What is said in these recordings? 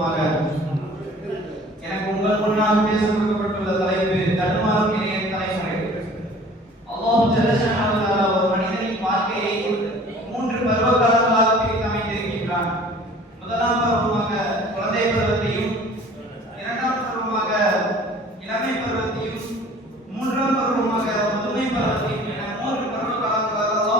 సందర్భంలో పాల్గొన్నారు எனக்கு உங்கள் முன்னால் பேசுவதற்கு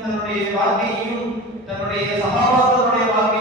தன்னுடைய வாழ்க்கையையும் தன்னுடைய சகாபாசனுடைய வாழ்க்கையும்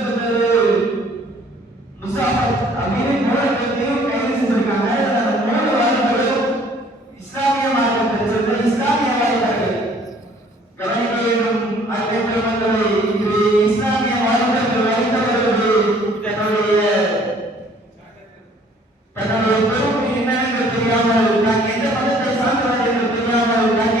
தன்னுடைய பெரும் என்னவென்று தெரியாமல் நான் எந்த மதத்தை சார்ந்தவர் என்று தெரியாமல் நான்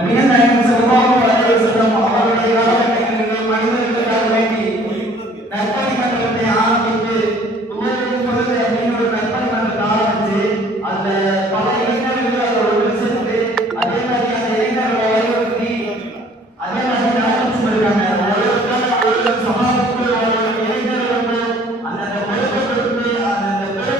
Amina Naim sallallahu alaihi wasallam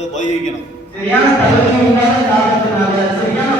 வந்து பதிவிக்கணும் சரியான தகுதி இல்லாத காரணத்தினால சரியான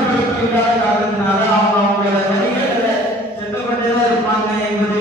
காரணத்தினால அவங்க அவங்களோட வழிகளில் சென்று கொண்டே இருப்பாங்க என்பது